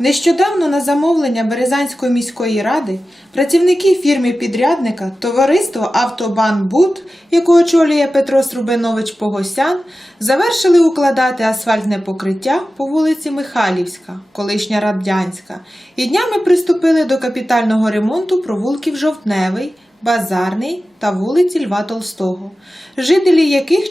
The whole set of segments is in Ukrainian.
Нещодавно на замовлення Березанської міської ради працівники фірми-підрядника товариство Автобанбуд, яку очолює Петро Срубинович Погосян, завершили укладати асфальтне покриття по вулиці Михайлівська, колишня Радянська, і днями приступили до капітального ремонту провулків Жовтневий, Базарний та вулиці Льва Толстого, жителі яких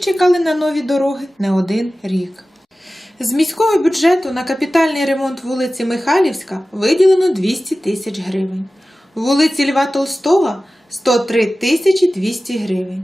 чекали на нові дороги не один рік. З міського бюджету на капітальний ремонт вулиці Михайлівська виділено 200 тисяч гривень. Вулиці Льва Толстого 103 тисячі 200 гривень.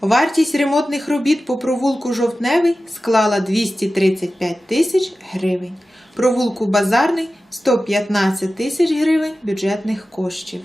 Вартість ремонтних робіт по провулку Жовтневий склала 235 тисяч гривень. Провулку Базарний 115 тисяч гривень бюджетних коштів.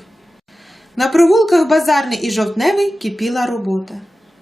На провулках Базарний і Жовтневий кипіла робота.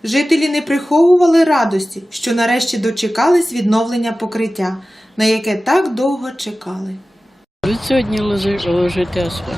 Жителі не приховували радості, що нарешті дочекались відновлення покриття, на яке так довго чекали. Від сьогодні ложи- ложити асфальт.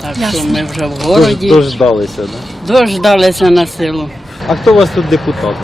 Так Ясно. що ми вже в городі дождалися, да? дождалися на силу. А хто у вас тут депутат?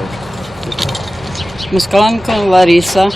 Москаленко Лариса.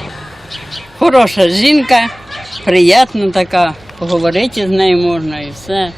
Хороша жінка, приємна така, поговорити з нею можна і все.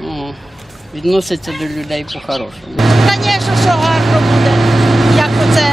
О, відноситься до людей по-хорошому. Звісно, що гарно буде. Як оце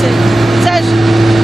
це. Це ж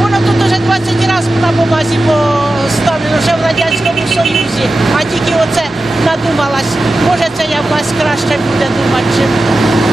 воно тут уже 20 разів на бумазі поставлено, вже в Радянському Союзі, а тільки оце надумалась. Може це я власть краще буде думати. Чим.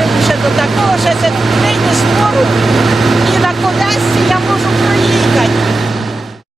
że muszę do tak koło, że se wyjdę z dworu i na koło